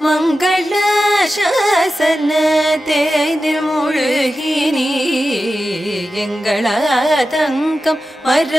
மங்கள சாசன தேனில் முழுகினி எங்கள தங்கம் மறந்திடலாமோ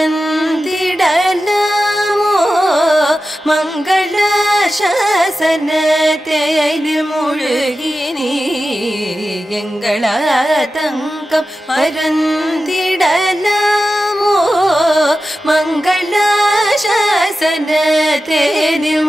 மங்கள சாசன தேனில்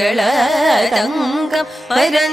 மங்கள தங்கம் மறந்திடலாமோ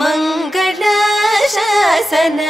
மங்கள சாசன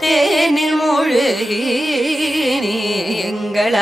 தேனில் முழுகினி எங்கள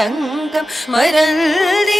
தங்கம் மறந்திடலாமோ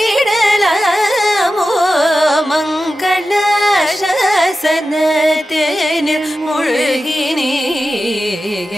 மங்கள சாசன தேனில் முழுகினி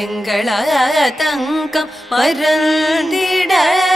எங்கள தங்கம் மறந்திடலாமோ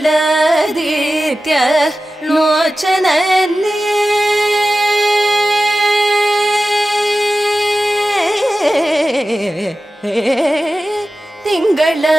ജ്വലാദിത്യ മോചനേ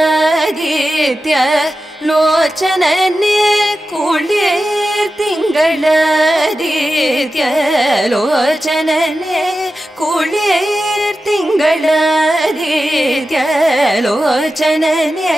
തിങ്കളാദിത്യ ലോചനനെ കുളിർ തിങ്കളാദിത്യ ലോചനനെ കുളിർ തിങ്കളാദിത്യ ലോചനനെ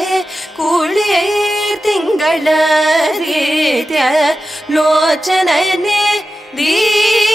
കുളിർ तिंङ्गल्यान दीपङ्गळारं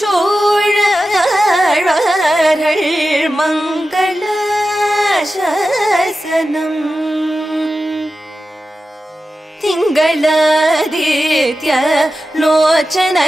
षोळया मङ्गल शसनम् तिंगल्य लोचन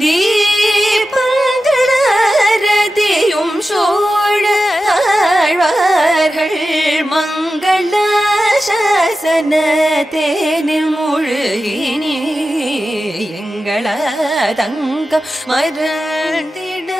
दीपङ्गळारदीयम् शो மங்களாசாசன தேனில் முழுகினி எங்கள தங்க மருந்திட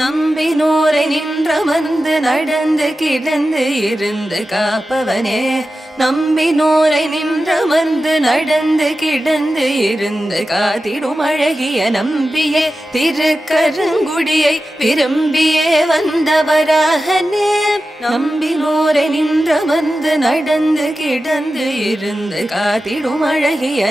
நம்பினோரை நின்றமர்ந்து நடந்து கிடந்து இருந்து காப்பவனே. நம்பினோரை நின்றமர்ந்து நடந்து கிடந்து இருந்து காத்திடும் அழகிய நம்பியே. திருக்கருங்குடியை விரும்பியே வந்தவராகனே. நம்பினோரை நின்றமர்ந்து நடந்து கிடந்து இருந்து காத்திடும் அழகிய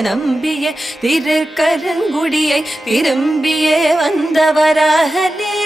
நம்பியே. திருக்கருங்குடியை விரும்பியே வந்தவராகனே.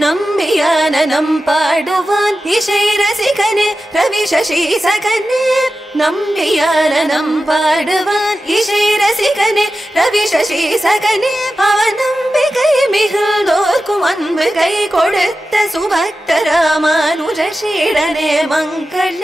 நம்பியான நம் பாடுவான் இசை ரசிகனே ரவி சசி சகனே. நம்பியான நம் பாடுவான் இசை ரசிகனே ரவி சசி சகனே. அவன் நம்பிக்கை மிகுந்தோர்க்கும் அன்பு கை கொடுத்த சுபக்த ராமானுஜ ராமானுஜசீடனே மங்கள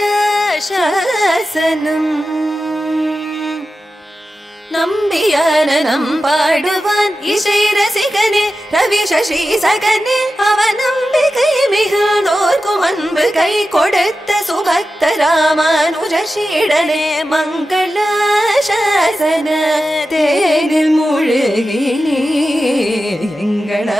சாசனம். நம்பியான நம் பாடுவான் இசை ரசிகனே ரவி சசி சகனே அவன் நம்பிக்கை மிகுந்தோர்க்கும் அன்பு கை கொடுத்த சுபக்த ராமானுஜசீடனே மங்கள சாசன தேனில் முழுகினே எங்கள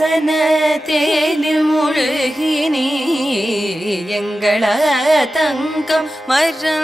வசனத்தேனில் முழுகினே எங்கள தங்கம் மறந்திடலாமோ